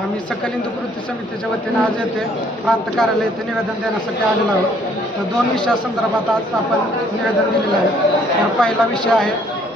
आम्ही सकल हिंदू कृती समितीच्या वतीने आज येथे प्रांत कार्यालय येथे निवेदन देण्यासाठी आलेलो आहोत. तर दोन विषयासंदर्भात आज आपण निवेदन दिलेलं आहे. तर पहिला विषय आहे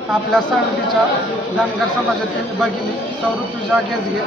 आपल्या सांगलीच्या धनगर समाजातील भगिनी सौऋतुजा गेजगे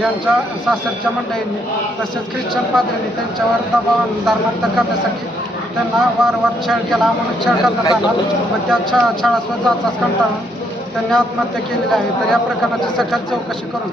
यांच्या सासरच्या मंडळींनी तसेच ख्रिश्चन पाद्रींनी त्यांच्यावर दबाव आणून धर्मांतर करण्यासाठी त्यांना वारंवार छळ केला. म्हणून छळ करण्यात आला. व त्या छा छळास्वत जाचाच कंटाळून त्यांनी आत्महत्या केलेली आहे. तर या प्रकरणाची सखल चौकशी करून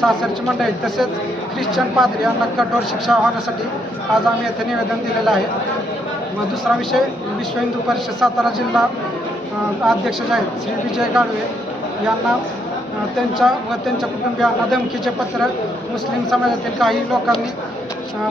सासरची मंडळी तसेच ख्रिश्चन पादरी यांना कठोर शिक्षा होण्यासाठी आज आम्ही येथे निवेदन दिलेलं आहे. व दुसरा विषय विश्व हिंदू परिषद सातारा जिल्हा अध्यक्ष जे आहेत श्री विजय गाडवे यांना त्यांच्या व त्यांच्या कुटुंबियांना धमकीचे पत्र मुस्लिम समाजातील काही लोकांनी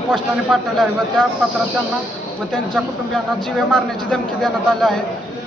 पोस्टाने पाठवले आहे व त्या पत्रात त्यांना व त्यांच्या कुटुंबियांना जीवे मारण्याची धमकी देण्यात आली आहे.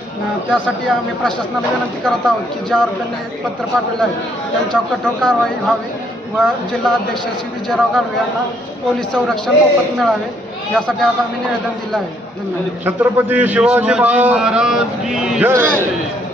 त्यासाठी आम्ही प्रशासनाला विनंती करत आहोत की ज्या आरोपींनी पत्र पाठवले आहे त्यांच्यावर कठोर कारवाई व्हावी व जिल्हा अध्यक्ष श्री विजयराव गाडवे यांना पोलीस संरक्षण मोफत मिळावे यासाठी आज आम्ही निवेदन दिलं आहे. धन्यवाद. छत्रपती शिवाजी महाराज की जय.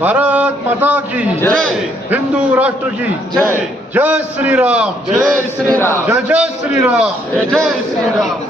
भारत माता की जय. हिंदू राष्ट्र की जय. जय. श्रीराम. जय श्रीराम. जय जय श्रीराम. जय श्रीराम.